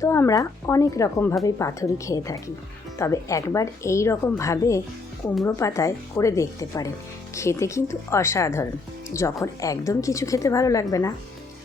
তো আমরা অনেক রকমভাবেই পাথরি খেয়ে থাকি। তবে একবার এই রকমভাবে কুমড়ো পাতায় করে দেখতে পারে। খেতে কিন্তু অসাধারণ। যখন একদম কিছু খেতে ভালো লাগবে না,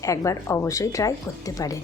একবার অবশ্যই ট্রাই করতে পারে।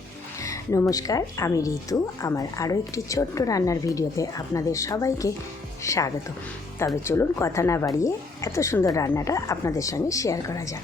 নমস্কার, আমি ঋতু। আমার আরও একটি ছোট্ট রান্নার ভিডিওতে আপনাদের সবাইকে স্বাগত। তবে চলুন কথা না বাড়িয়ে এত সুন্দর রান্নাটা আপনাদের সঙ্গে শেয়ার করা যাক।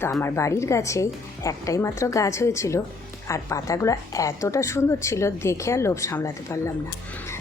তো আমার বাড়ির গাছেই একটাই মাত্র গাছ হয়েছিল আর পাতাগুলো এতটা সুন্দর ছিল, দেখে আর লোভ সামলাতে পারলাম না।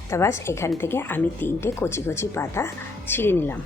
তা বাস, এখান থেকে আমি তিনটে কচি কচি পাতা ছিঁড়ে নিলাম।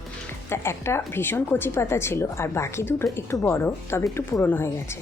তা একটা ভীষণ কচি পাতা ছিল আর বাকি দুটো একটু বড়, তবে একটু পুরনো হয়ে গেছে।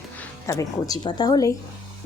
তবে কচি পাতা হলেই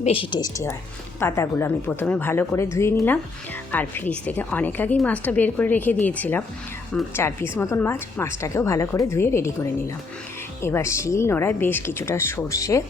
বেশি টেস্টি হয়। পাতাগুলো আমি প্রথমে ভালো করে ধুয়ে নিলাম আর ফ্রিজ থেকে অনেক আগেই মাছটা বের করে রেখে দিয়েছিলাম। চার পিস মতন মাছ, মাছটাকেও ভালো করে ধুয়ে রেডি করে নিলাম। এবার শিল নোড়ায় বেশ কিছুটা সর্ষে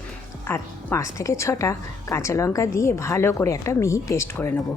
আর পাঁচ থেকে ছটা কাঁচা লঙ্কা দিয়ে ভালো করে একটা মিহি পেস্ট করে নেব।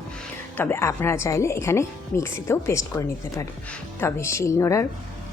তবে আপনারা চাইলে এখানে মিক্সিতেও পেস্ট করে নিতে পারেন। তবে শিল নোড়ার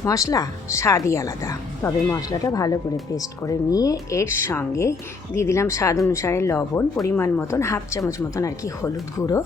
মশলা স্বাদই আলাদা। তবে মশলাটা ভালো করে পেস্ট করে নিয়ে এর সঙ্গে দিয়ে দিলাম স্বাদ অনুসারে লবণ, পরিমাণ মতন, হাফ চামচ মতন আর কি হলুদ গুঁড়ো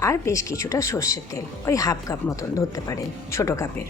আর বেশ কিছুটা সর্ষের তেল। ওই হাফ কাপ মতন ধরতে পারেন, ছোটো কাপের।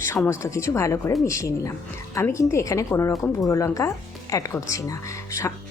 সমস্ত কিছু ভালো করে মিশিয়ে নিলাম। আমি কিন্তু এখানে কোনো রকম গুঁড়ো লঙ্কা অ্যাড করছি না।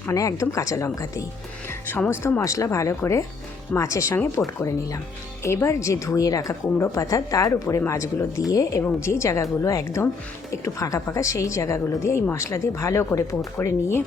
মানে একদম কাঁচা লঙ্কাতেই। সমস্ত মশলা ভালো করে মাছের সঙ্গে পোট করে নিলাম। এবার যে ধুয়ে রাখা কুমড়ো পাতা, তার উপরে মাছগুলো দিয়ে এবং যে জায়গাগুলো একদম একটু ফাঁকা ফাঁকা, সেই জায়গাগুলো দিয়ে এই মশলা দিয়ে ভালো করে পোট করে নিয়ে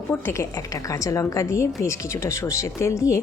ওপর থেকে একটা কাঁচা লঙ্কা দিয়ে বেশ কিছুটা সর্ষের তেল দিয়ে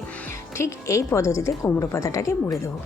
ঠিক এই পদ্ধতিতে কুমড়ো পাতাটাকে মুড়ে দেবো।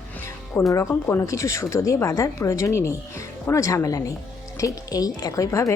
কোনো রকম কোনো কিছু সুতো দিয়ে বাঁধার প্রয়োজনই নেই, কোনো ঝামেলা নেই। ঠিক এই একইভাবে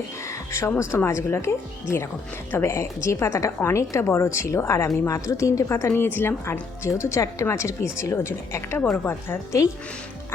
সমস্ত মাছগুলোকে দিয়ে রাখো। তবে যে পাতাটা অনেকটা বড় ছিল, আর আমি মাত্র তিনটে পাতা নিয়েছিলাম, আর যেহেতু চারটে মাছের পিস ছিল, ওই জন্য একটা বড় পাতাতেই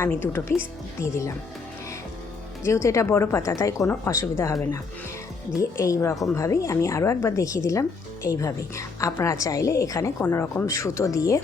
আমি দুটো পিস দিয়ে দিলাম। যেহেতু এটা বড় পাতা, তাই কোনো অসুবিধা হবে না। দিয়ে এই রকমভাবেই আমি আরও একবার দেখিয়ে দিলাম, এইভাবেই। আপনারা চাইলে এখানে কোনো রকম সুতো দিয়ে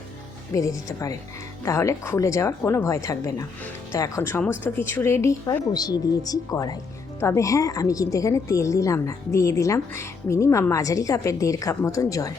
বেঁধে দিতে পারেন, তাহলে খুলে যাওয়ার কোনো ভয় থাকবে না। তো এখন সমস্ত কিছু রেডি এবার বসিয়ে দিয়েছি কড়াই। তবে হ্যাঁ আমি কিন্তু এখানে তেল দিলাম না। দিয়ে দিলাম মিনিমাম মাঝারি কাপের দেড় কাপ মতন জল।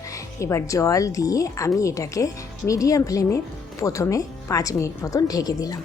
এবার জল দিয়ে আমি এটাকে মিডিয়াম ফ্লেমে প্রথমে পাঁচ মিনিট মতন ঢেকে দিলাম।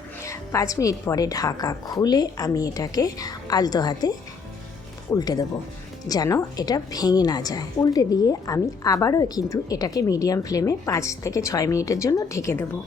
পাঁচ মিনিট পরে ঢাকা খুলে আমি এটাকে আলতো হাতে উল্টে দেবো, যেন এটা ভেঙে না যায়। উল্টে দিয়ে আমি আবারও কিন্তু এটাকে মিডিয়াম ফ্লেমে পাঁচ থেকে ছয় মিনিটের জন্য ঢেকে দেবো।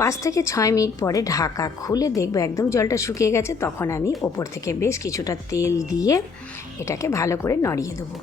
পাঁচ থেকে ছয় মিনিট পরে ঢাকা খুলে দেখব একদম জলটা শুকিয়ে গেছে, তখন আমি ওপর থেকে বেশ কিছুটা তেল দিয়ে এটাকে ভালো করে নড়িয়ে দেবো।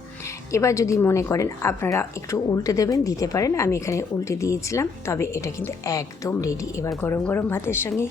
এবার যদি মনে করেন আপনারা একটু উল্টে দেবেন, দিতে পারেন, আমি এখানে উল্টে দিয়েছিলাম, তবে এটা কিন্তু একদম রেডি এবার গরম গরম ভাতের সঙ্গে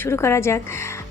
শুরু করা যাক।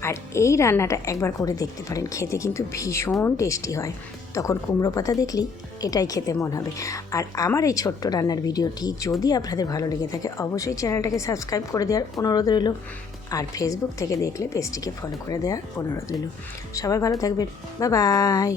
আর এই রান্নাটা একবার করে দেখতে পারেন, খেতে কিন্তু ভীষণ টেস্টি হয়। তখন কুমড়ো পাতা দেখলেই এটাই খেতে মন হবে। আর আমার এই ছোট্ট রান্নার ভিডিওটি যদি আপনাদের ভালো লেগে থাকে, অবশ্যই চ্যানেলটাকে সাবস্ক্রাইব করে দেওয়ার অনুরোধ রইল। আর ফেসবুক থেকে দেখলে পেজটিকে ফলো করে দেওয়ার অনুরোধ রইল। সবাই ভালো থাকবেন। বা বাই